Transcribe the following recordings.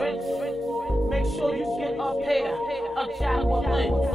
Make sure you get a pair of Jaguar links.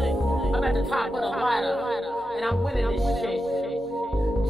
I'm at the top of the ladder, and I'm winning this shit.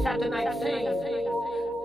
Chapter 19,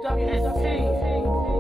WSP,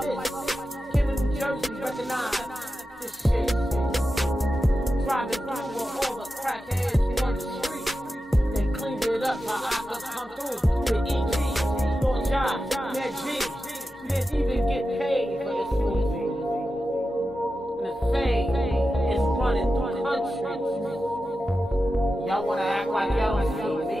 Y'all wanna act like y'all don't see me?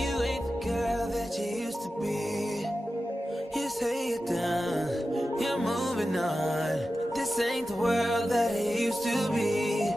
You ain't the girl that you used to be. You say you're done, you're moving on. This ain't the world that it used to be.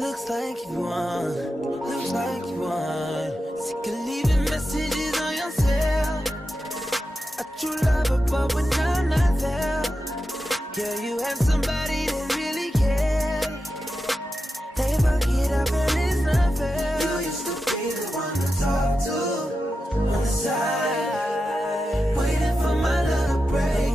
Looks like you won, looks like you won. Sick of leaving messages on your cell. A true lover, but when I'm not there, girl, you have somebody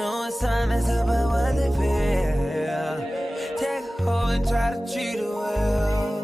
No assignments about what they feel. Take a hoe and try to treat her well.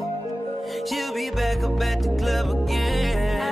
She'll be back up at the club again.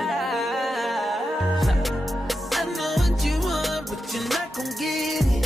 I know what you want, but you're not gonna get it.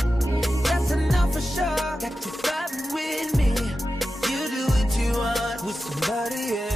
That's enough for sure. Got you vibing with me. You do what you want with somebody else.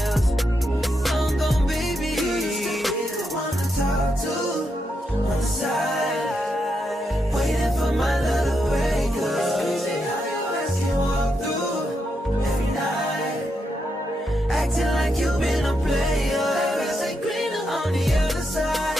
On the other side.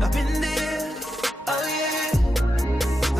I've been there, oh yeah.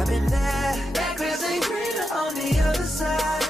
I've been there. That greener on the other side.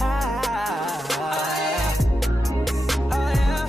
Oh yeah. Oh yeah.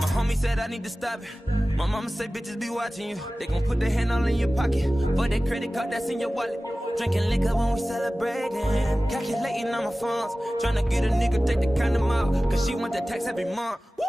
My homie said I need to stop it. My mama say bitches be watching you. They gon' put their hand all in your pocket. For that credit card that's in your wallet. Drinking liquor when we celebrating. Calculating on my funds. to get a nigga take the condom out. Cause she want that tax every month. Woo!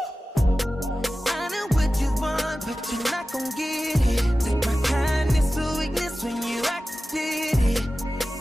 You're not gon' get it. Take my kindness to weakness when you act it.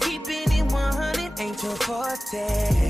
Keeping it 100 ain't your forte.